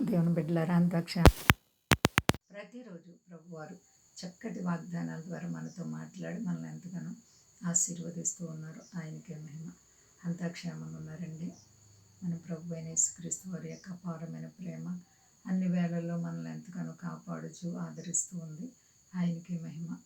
దేవుని బిడ్డలారా అంతాక్ష ప్రతిరోజు ప్రభువారు చక్కటి వాగ్దానాల ద్వారా మనతో మాట్లాడి మనల్ని ఎంతగానో ఆశీర్వదిస్తూ ఉన్నారు. ఆయనకే మహిమ. అంతా క్షేమంగా ఉన్నారండి. మన ప్రభు అయిన యేసుక్రీస్తు వారి యొక్క అపారమైన ప్రేమ అన్ని వేళల్లో మనల్ని ఎంతగానో కాపాడుచు ఆదరిస్తూ ఉంది. ఆయనకి మహిమ.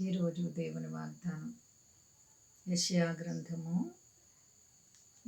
ఈరోజు దేవుని వాగ్దానం. యషయా గ్రంథము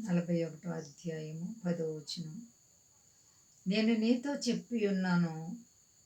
నలభై ఒకటో అధ్యాయము పదో వచనం. నేను నీతో చెప్పి ఉన్నాను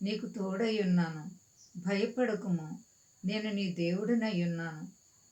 నీకు తోడై ఉన్నాను. భయపడకుము నేను నీ దేవుడినై ఉన్నాను.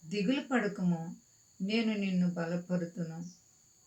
దిగులు పడకము నేను నిన్ను బలపరుతును.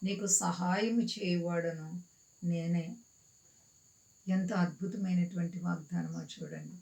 నీకు సహాయము చేయవాడను నేనే. ఎంత అద్భుతమైనటువంటి వాగ్దానమో చూడండి.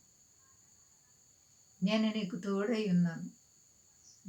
నేను నీకు తోడై ఉన్నాను.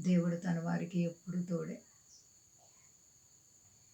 దేవుడు తన వారికి ఎప్పుడు తోడే.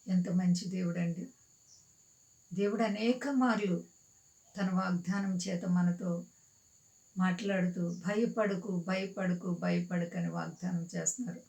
ఎంత మంచి దేవుడండి. దేవుడు అనేక మార్లు తన వాగ్దానం చేత మనతో మాట్లాడుతూ భయపడుకు భయపడుకు భయపడకని వాగ్దానం చేస్తున్నారు.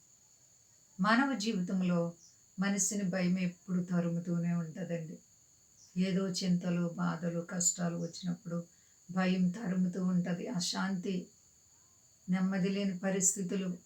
మానవ జీవితంలో మనిషిని భయం ఎప్పుడు తరుముతూనే ఉంటుందండి. ఏదో చింతలు బాధలు కష్టాలు వచ్చినప్పుడు భయం తరుముతూ ఉంటుంది. అశాంతి నెమ్మది లేని పరిస్థితులు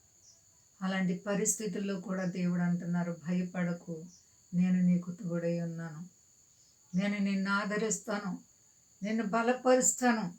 అలాంటి పరిస్థితుల్లో కూడా దేవుడు అంటున్నారు భయపడకు నేను నీకు తోడై ఉన్నాను. నేను నిన్ను ఆదరిస్తాను నిన్ను బలపరుస్తాను.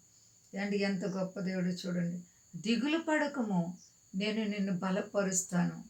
అండి ఎంత గొప్ప దేవుడు చూడండి. దిగులు పడకము నేను నిన్ను బలపరుస్తాను.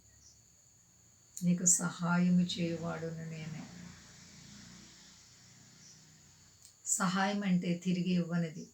నీకు సహాయము చేయవాడును నేనే. సహాయం అంటే తిరిగి ఇవ్వనిది.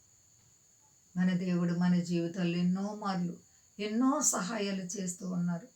మన దేవుడు మన జీవితంలో ఎన్నో మార్లు ఎన్నో సహాయాలు చేస్తూ ఉన్నారు.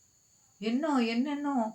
ఎన్నో ఎన్నెన్నో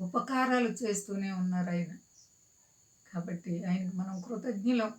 ఉపకారాలు చేస్తూనే ఉన్నారు ఆయన. కాబట్టి ఆయనకు మనం కృతజ్ఞులం.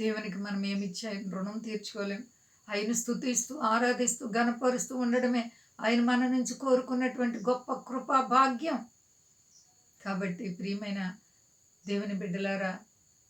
దేవునికి మనం ఏమిచ్చి ఆయన రుణం తీర్చుకోలేం. ఆయన స్థుతిస్తూ ఆరాధిస్తూ గనపరుస్తూ ఉండడమే ఆయన మన నుంచి కోరుకున్నటువంటి గొప్ప కృపా భాగ్యం. కాబట్టి ప్రియమైన దేవుని బిడ్డలారా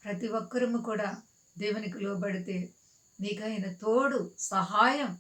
ప్రతి ఒక్కరము కూడా దేవునికి లోబడితే నీకు ఆయన తోడు సహాయం.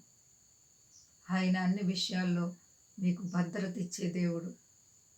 ఆయన అన్ని విషయాల్లో మీకు భద్రత ఇచ్చే దేవుడు.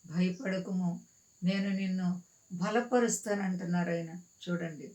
భయపడకుము. నేను నిన్ను బలపరుస్తానంటున్నారు ఆయన. చూడండి.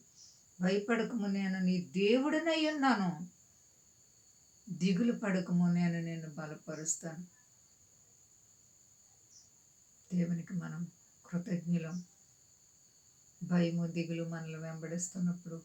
భయపడకము నేను నీ దేవుడినై ఉన్నాను. దిగులు పడకము నేను నేను బలపరుస్తాను. దేవునికి మనం కృతజ్ఞులం. భయము దిగులు మనల్ని వెంబడిస్తున్నప్పుడు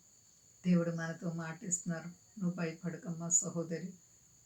దేవుడు మనతో మాటిస్తున్నారు. నువ్వు భయపడకమ్మా సహోదరి.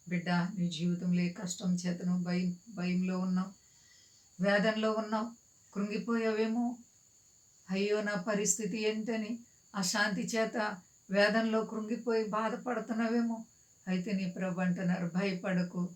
బిడ్డ నీ జీవితంలో ఏ కష్టం చేత నువ్వు భయం భయంలో ఉన్నావు? వేదనలో ఉన్నావు? కృంగిపోయావేమో? అయ్యో నా పరిస్థితి ఏంటని? అశాంతి చేత వేదంలో కృంగిపోయి బాధపడుతున్నావేమో. అయితే నీ ప్రభు అంటున్నారు భయపడకు.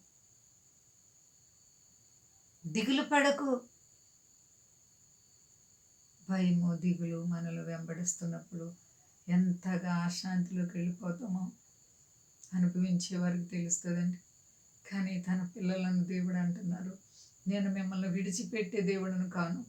దిగులు పడకు. భయము దిగులు మనలు వెంబడిస్తున్నప్పుడు ఎంతగా అశాంతిలోకి వెళ్ళిపోతామో అనుభవించే వారికి తెలుస్తుందండి. కానీ తన పిల్లలను దేవుడు అంటున్నారు నేను మిమ్మల్ని విడిచిపెట్టే దేవుడను కాను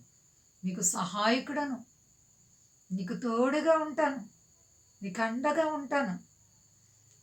మీకు సహాయకుడను. నీకు తోడుగా ఉంటాను. నీకు అండగా ఉంటాను.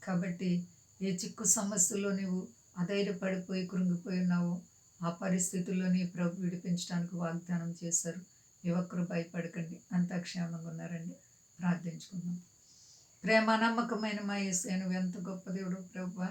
కాబట్టి ఏ చిక్కు సమస్యలో నువ్వు అధైర్యపడిపోయి కృంగిపోయి ఉన్నావో ఆ పరిస్థితుల్లో నీ ప్రభు విడిపించడానికి వాగ్దానం చేశారు. ఏ ఒక్కరు భయపడకండి. అంతా క్షేమంగా ఉన్నారండి. ప్రార్థించుకుందాం. ప్రేమ నమ్మకమైన మా యేసే నువ్వు ఎంత గొప్ప దేవుడు ప్రభు.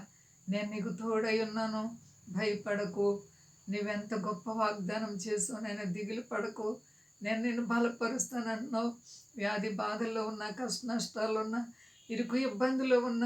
నేను నీకు తోడై ఉన్నాను. భయపడకు. నువ్వెంత గొప్ప వాగ్దానం చేసావు నేను దిగులు పడకు. నేను నిన్ను బలపరుస్తానంటున్నావు వ్యాధి బాధల్లో ఉన్న కష్ట నష్టాలు ఉన్నా ఇరుకు ఇబ్బందులు ఉన్న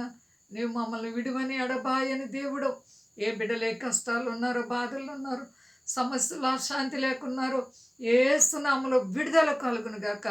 నువ్వు మమ్మల్ని విడివని అడబాయని దేవుడు. ఏ బిడలే కష్టాలు ఉన్నారో బాధలు ఉన్నారు సమస్యలు అశాంతి లేకున్నారో ఏ సునామలో విడుదల కలుగును గాక.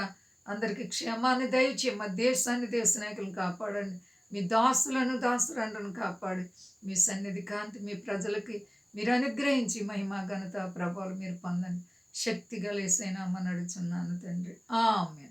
అందరికీ క్షేమాన్ని దయచి మా దేశాన్ని దేశ నాయకులను కాపాడండి. మీ దాసులను దాసులను కాపాడి మీ సన్నిధి కాంతి మీ ప్రజలకి మీరు అనుగ్రహించి మహిమా ఘనత ప్రభావాలు మీరు పొందండి. శక్తి గలేసైనా అమ్మ నడుచున్నాను తండ్రి. ఆమె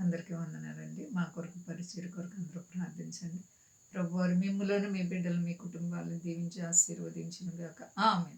అందరికీ వందనాలండి. మా కొరకు పరిచయం కొరకు అందరూ ప్రార్థించండి. ప్రభువారు మిమ్మలను మీ బిడ్డలు మీ కుటుంబాలను దీవించి ఆశీర్వదించిన గాక ఆమె